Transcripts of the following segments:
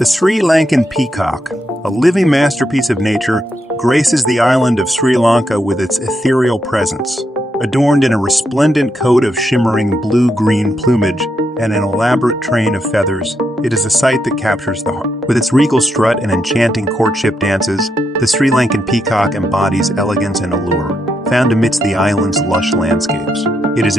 The Sri Lankan peacock, a living masterpiece of nature, graces the island of Sri Lanka with its ethereal presence. Adorned in a resplendent coat of shimmering blue green plumage and an elaborate train of feathers, it is a sight that captures the heart. With its regal strut and enchanting courtship dances, the Sri Lankan peacock embodies elegance and allure, found amidst the island's lush landscapes. It is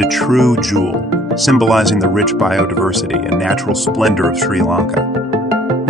a true jewel, symbolizing the rich biodiversity and natural splendor of Sri Lanka.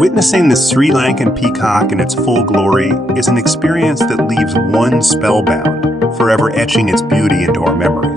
Witnessing the Sri Lankan peacock in its full glory is an experience that leaves one spellbound, forever etching its beauty into our memories.